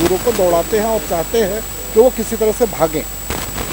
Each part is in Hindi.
मजदूरों को दौड़ाते हैं और चाहते हैं कि वो किसी तरह से भागें।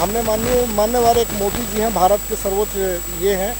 हमने माननीय मान्यवर एक मोदी जी हैं भारत के सर्वोच्च ये हैं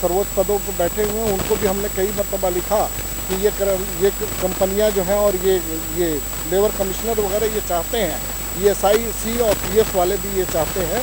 सर्वोच्च पदों पर बैठे हुए हैं। उनको भी हमने कई मरतबा लिखा कि ये कर, ये कंपनियाँ जो हैं और ये ये लेबर कमिश्नर वगैरह ये चाहते हैं। ई एस आई सी और पी एफ़ वाले भी ये चाहते हैं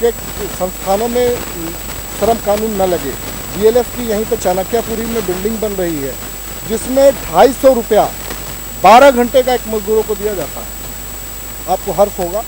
कि संस्थानों में श्रम कानून न लगे। डी एल एफ़ की यहीं पर चाणक्यपुरी में बिल्डिंग बन रही है जिसमें ढाई सौ रुपया बारह घंटे का एक मजदूरों को दिया जाता है। आपको हर्ष होगा,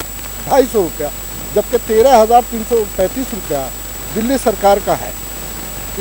ढाई सौ रुपया, जबकि तेरह हज़ार तीन सौ पैंतीस रुपया दिल्ली सरकार का है।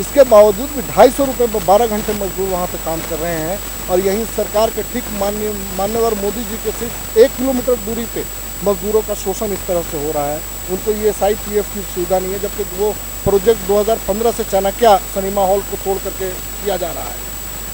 इसके बावजूद भी ढाई सौ रुपये में बारह घंटे मजदूर वहाँ पे काम कर रहे हैं और यहीं सरकार के ठीक मान्य मान्यवर मोदी जी के सिर्फ़ एक किलोमीटर दूरी पे मजदूरों का शोषण इस तरह से हो रहा है। उनको ये एस आई पी एफ़ की सुविधा नहीं है, जबकि वो प्रोजेक्ट 2015 से चाणक्य सिनेमा हॉल को तोड़ करके किया जा रहा है,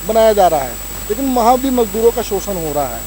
बनाया जा रहा है। लेकिन वहाँ भी मजदूरों का शोषण हो रहा है।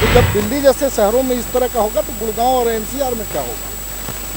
तो जब दिल्ली जैसे शहरों में इस तरह का होगा तो गुड़गांव और एनसीआर में क्या होगा?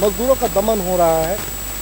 मजदूरों का दमन हो रहा है।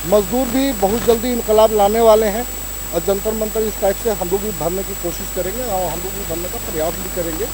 मजदूर भी बहुत जल्दी इनकलाब लाने वाले हैं और जंतर मंतर इस टाइप से हम लोग भी भरने की कोशिश करेंगे और हम लोग भी भरने का प्रयास भी करेंगे।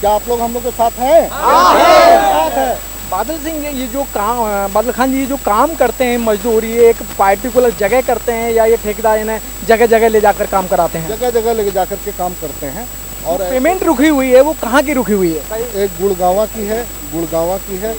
क्या आप लोग हम लोग के साथ हैं? साथ है। बादल सिंह ये जो काम बादल खान जी ये जो काम करते हैं मजदूर ये एक पार्टिकुलर जगह करते हैं या ये ठेकेदार इन्हें जगह जगह ले जाकर काम कराते हैं? जगह जगह ले जाकर के काम करते हैं और पेमेंट रुकी हुई है वो कहाँ की रुकी हुई है? एक गुड़गावा की है गुड़गावा की है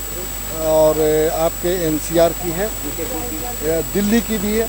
और आपके एनसीआर की है दिल्ली की भी है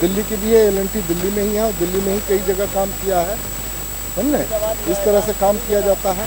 दिल्ली की भी है एलएनटी दिल्ली में ही है और दिल्ली में ही कई जगह काम किया है समझे? इस तरह से काम किया जाता है।